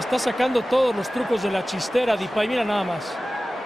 Está sacando todos los trucos de la chistera, Dipay. Mira nada más.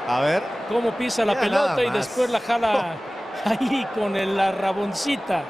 A ver. Cómo pisa la pelota y después la jala ahí con el- la raboncita.